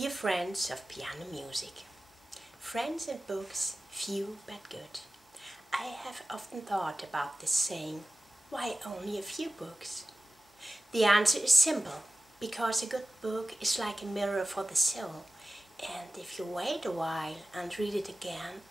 Dear friends of piano music, friends and books, few but good. I have often thought about this saying, why only a few books? The answer is simple, because a good book is like a mirror for the soul, and if you wait a while and read it again,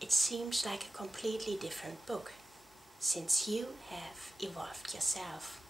it seems like a completely different book, since you have evolved yourself.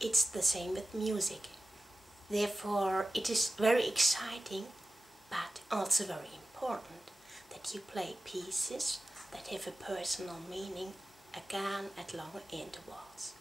It's the same with music. Therefore, it is very exciting, but also very important that you play pieces that have a personal meaning again at long intervals.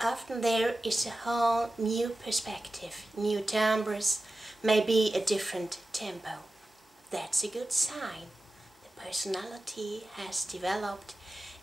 Often there is a whole new perspective, new timbres, maybe a different tempo. That's a good sign. The personality has developed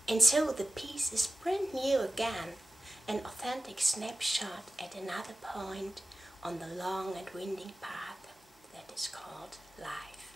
and so the piece is brand new again, an authentic snapshot at another point on the long and winding path that is called life.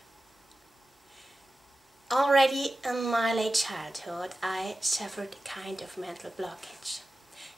Already in my late childhood I suffered a kind of mental blockage,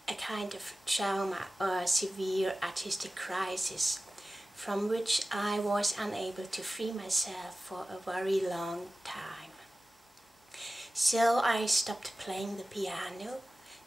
a kind of trauma or severe artistic crisis from which I was unable to free myself for a very long time. So I stopped playing the piano,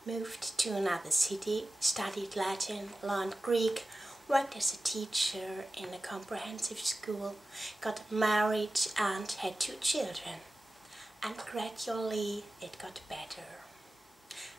moved to another city, studied Latin, learned Greek, worked as a teacher in a comprehensive school, got married and had two children. And gradually it got better.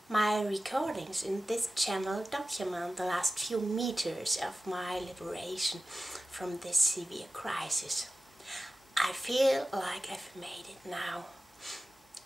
My recordings in this channel document the last few meters of my liberation from this severe crisis. I feel like I've made it now.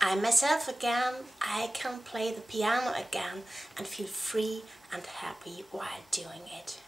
I'm myself again, I can play the piano again and feel free and happy while doing it.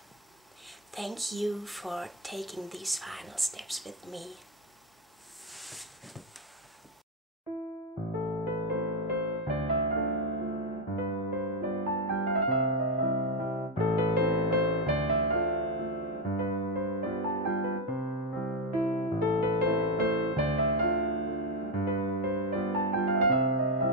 Thank you for taking these final steps with me.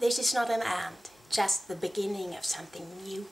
This is not an end, just the beginning of something new.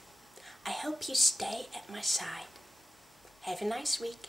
I hope you stay at my side. Have a nice week.